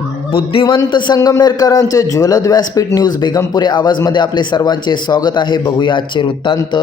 बुद्धिवंत संगमनेरकरांचे ज्वलद व्यासपीठ न्यूज बेगमपुरे आवाजमध्ये आपले सर्वांचे स्वागत आहे. बघूया आजचे वृत्तांत.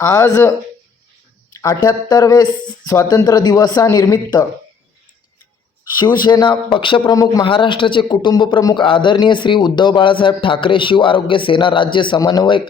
आज अठ्याहत्तरवे स्वातंत्र्य दिवसानिमित्त शिवसेना पक्षप्रमुख महाराष्ट्राचे कुटुंबप्रमुख आदरणीय श्री उद्धव बाळासाहेब ठाकरे शिव आरोग्य सेना राज्य समन्वयक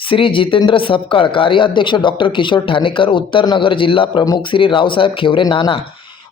श्री जितेंद्र सपकाळ कार्याध्यक्ष डॉक्टर किशोर ठाणेकर उत्तर नगर जिल्हा प्रमुख श्री रावसाहेब खेवरे नाना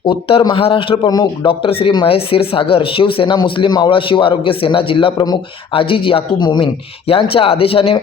उत्तर महाराष्ट्र प्रमुख डॉक्टर श्री महेश क्षीरसागर शिवसेना मुस्लिम मावळा शिव आरोग्य सेना जिल्हा प्रमुख आजीज याकूब मोमीन यांच्या आदेशाने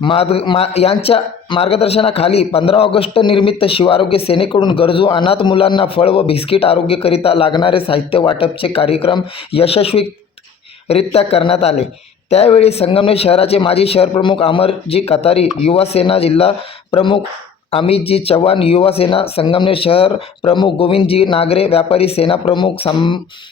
मार्ग मा यांच्या मार्गदर्शनाखाली पंधरा ऑगस्ट निर्मित्त शिवआरोग्य सेनेकडून गरजू अनाथ मुलांना फळ व बिस्किट आरोग्यकरिता लागणारे साहित्य वाटपचे कार्यक्रम यशस्वीरित्या करण्यात आले. त्यावेळी संगमनेर शहराचे माजी शहर प्रमुख अमरजी कतारी युवासेना जिल्हा प्रमुख अमितजी चव्हाण युवा सेना संगमनेर शहर प्रमुख गोविंदजी नागरे व्यापारी सेना प्रमुख सं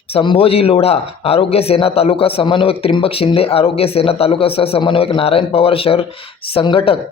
संभोजी लोढा आरोग्य सेना तालुका समन्वयक त्रिंबक शिंदे आरोग्य सेना तालुका सहसमन्वयक नारायण पवार शहर संघटक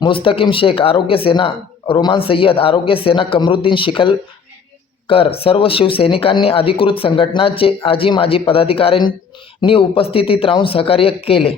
मुस्तकीम शेख आरोग्य सेना रोमान सय्यद आरोग्य सेना कमरुद्दीन शिकलकर सर्व शिवसैनिकांनी अधिकृत संघटनाचे आजी माजी पदाधिकाऱ्यांनी उपस्थितीत राहून सहकार्य केले.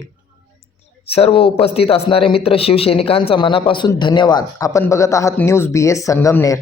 सर्व उपस्थित असणारे मित्र शिवसैनिकांचा मनापासून धन्यवाद. आपण बघत आहात न्यूज बी एस संगमनेर.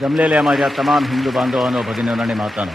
जमलेल्या माझ्या तमाम हिंदू बांधवांनो भगिनींनो आणि मातानो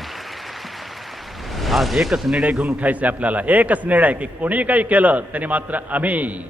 आज एकच निर्णय घेऊन उठायचे आपल्याला. एकच निर्णय की कोणी काही केलं तरी मात्र आम्ही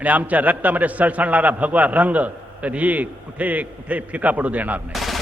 आणि आमच्या रक्तामध्ये सळसळणारा भगवा रंग कधीही कुठे कुठे फिका पडू देणार नाही.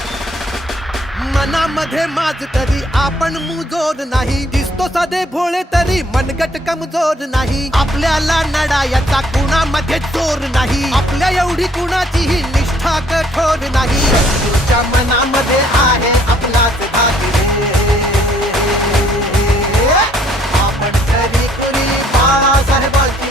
मनामध्ये माझ तरी आपण मुजोर नाही. दिसतो साधे भोळे तरी मनगट कमजोर नाही. आपल्याला नडायचा कुणामध्ये चोर नाही. आपल्या एवढी कुणाचीही निष्ठा कठोर नाही. तुझ्या मनामध्ये आहे आपलाच आपण तरी कुणी बाळासाहेबांची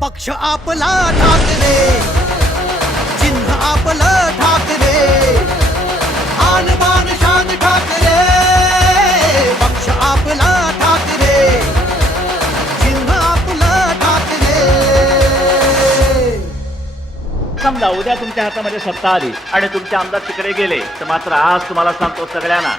पक्ष आपला ठाकरे समजा उद्या तुमच्या हातामध्ये सत्ता आली. आणि तुमचे आमदार तिकडे गेले. तर मात्र आज तुम्हाला सांगतो सगळ्यांना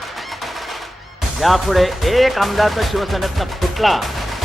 यापुढे एक आमदार जर शिवसेनेतनं फुटला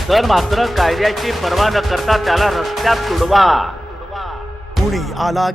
तर मात्र कायद्याची पर्वा न करता त्याला रस्त्यात तुडवा. कुणी आला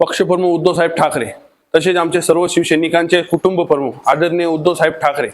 पक्षप्रमुख उद्धवसाहेब ठाकरे तसेच आमचे सर्व शिवसैनिकांचे कुटुंब प्रमुख आदरणीय उद्धवसाहेब ठाकरे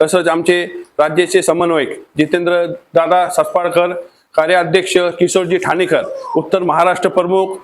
तसंच आमचे राज्याचे समन्वयक जितेंद्र दादा सस्पाळकर कार्याध्यक्ष किशोरजी ठाणेकर उत्तर महाराष्ट्र प्रमुख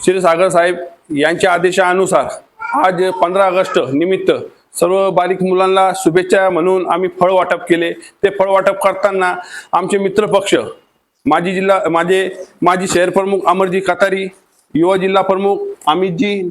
क्षीरसागर साहेब यांच्या आदेशानुसार आज पंधरा ऑगस्ट निमित्त सर्व बारीक मुलांना शुभेच्छा म्हणून आम्ही फळ वाटप केले. ते फळ वाटप करताना आमचे मित्रपक्ष माजी जिल्हा माझे माजी शहर प्रमुख अमरजी कतारी युवा जिल्हा प्रमुख अमितजी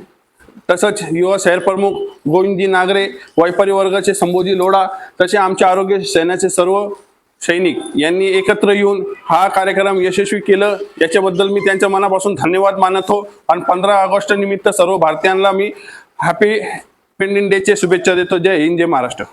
तसंच युवा शहर प्रमुख गोविंदजी नागरे व्यापारी वर्गाचे संबोधी लोढा तसे आमच्या आरोग्य सेनाचे सर्व सैनिक यांनी एकत्र येऊन हा कार्यक्रम यशस्वी केलं. याच्याबद्दल मी त्यांच्या मनापासून धन्यवाद मानतो. आणि पंधरा ऑगस्ट निमित्त सर्व भारतीयांना मी हॅपी पेंडिंग डेचे शुभेच्छा देतो. जय हिंद जय महाराष्ट्र.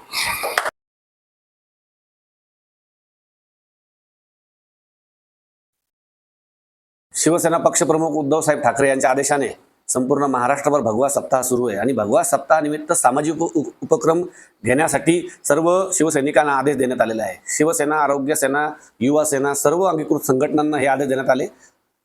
शिवसेना पक्षप्रमुख उद्धवसाहेब ठाकरे यांच्या आदेशाने संपूर्ण महाराष्ट्रभर भगवा सप्ताह सुरू आहे. आणि भगवा सप्ताहानिमित्त सामाजिक उप उपक्रम घेण्यासाठी सर्व शिवसैनिकांना आदेश देण्यात आलेला आहे. शिवसेना आरोग्य सेना युवा सेना सर्व अंगीकृत संघटनांना हे आदेश देण्यात आले.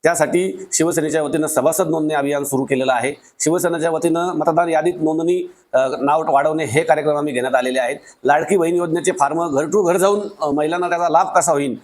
त्यासाठी शिवसेनेच्या वतीनं सभासद नोंदणी अभियान सुरू केलेलं आहे. शिवसेनेच्या वतीनं मतदान यादीत नोंदणी नाव वाढवणे हे कार्यक्रम आम्ही घेण्यात आलेले आहेत. लाडकी बहीण योजनेचे फार्म घर टू घर जाऊन महिलांना त्याचा लाभ कसा होईल?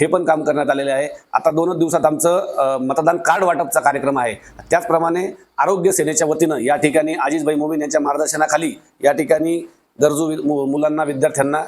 हे पण काम करण्यात आलेले आहे. आता दोनच दिवसात आमचं मतदान कार्ड वाटपचा कार्यक्रम आहे. त्याचप्रमाणे आरोग्य सेनेच्या वतीनं या ठिकाणी आजीजभाई मोमीन यांच्या मार्गदर्शनाखाली या ठिकाणी गरजू वि- मु- मुलांना विद्यार्थ्यांना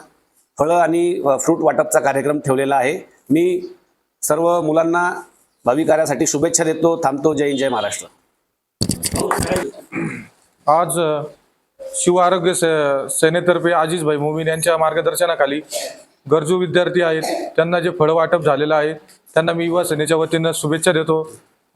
फळं आणि फ्रूट वाटपचा कार्यक्रम ठेवलेला आहे. मी सर्व मुलांना भावी कार्यासाठी शुभेच्छा देतो. थांबतो. जय हिंद जय महाराष्ट्र. आज शिव आरोग्य से सेनेतर्फे आजीजभाई मोमीन यांच्या मार्गदर्शनाखाली गरजू विद्यार्थी आहेत त्यांना जे फळ वाटप झालेलं आहे त्यांना मी युवा सेनेच्या वतीनं शुभेच्छा देतो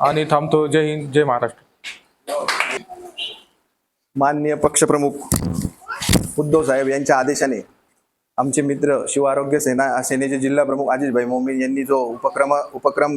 आणि थांबतो. जय हिंद जय महाराष्ट्र. माननीय पक्षप्रमुख उद्धव साहेब यांच्या आदेशाने आमचे मित्र शिवारोग्य सेना सेनेचे जिल्हाप्रमुख आजिजभाई मोमीन यांनी जो उपक्रम उपक्रम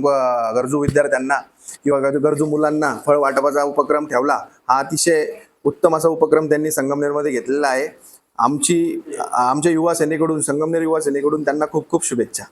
गरजू विद्यार्थ्यांना किंवा गरजू मुलांना फळ वाटपाचा उपक्रम ठेवला हा अतिशय उत्तम असा उपक्रम त्यांनी संगमनेरमध्ये घेतलेला आहे. आमची आमच्या युवा सेनेकडून संगमनेर युवा सेनेकडून त्यांना खूप खूप शुभेच्छा.